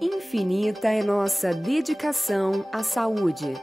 Infinita é nossa dedicação à saúde,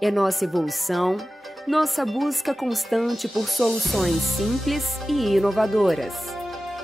é nossa evolução, nossa busca constante por soluções simples e inovadoras.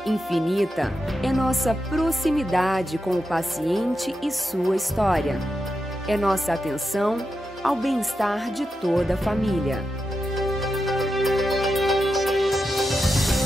Infinita é nossa proximidade com o paciente e sua história. É nossa atenção ao bem-estar de toda a família.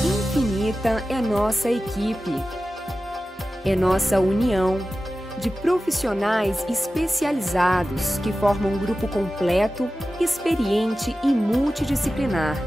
Infinita é nossa equipe. É nossa união de profissionais especializados que formam um grupo completo, experiente e multidisciplinar.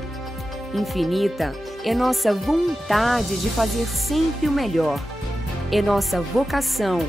Infinita é nossa vontade de fazer sempre o melhor. É nossa vocação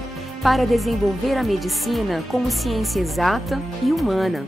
para desenvolver a medicina como ciência exata e humana.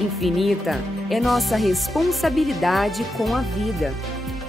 Infinita é nossa responsabilidade com a vida.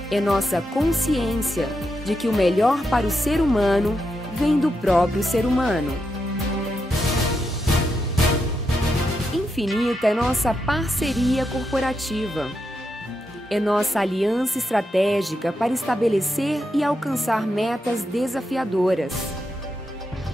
É nossa consciência de que o melhor para o ser humano vem do próprio ser humano. Infinita é nossa parceria corporativa. É nossa aliança estratégica para estabelecer e alcançar metas desafiadoras.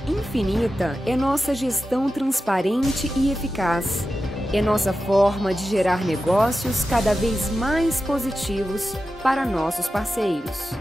Infinita é nossa gestão transparente e eficaz. É nossa forma de gerar negócios cada vez mais positivos para nossos parceiros.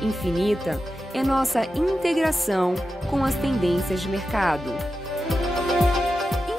Infinita é nossa integração com as tendências de mercado.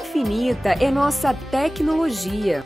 Infinita é nossa tecnologia.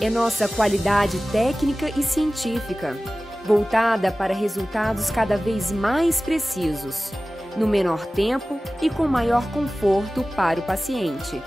É nossa qualidade técnica e científica, voltada para resultados cada vez mais precisos, no menor tempo e com maior conforto para o paciente.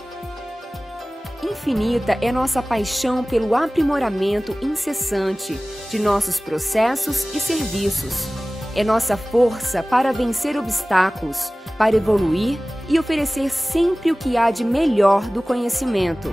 Infinita é nossa paixão pelo aprimoramento incessante de nossos processos e serviços é nossa força para vencer obstáculos, para evoluir e oferecer sempre o que há de melhor do conhecimento.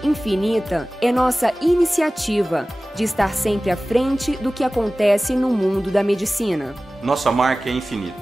Infinita é nossa iniciativa de estar sempre à frente do que acontece no mundo da medicina. Nossa marca é infinita.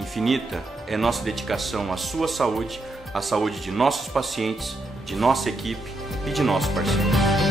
Infinita é nossa dedicação à sua saúde, à saúde de nossos pacientes, de nossa equipe e de nossos parceiros.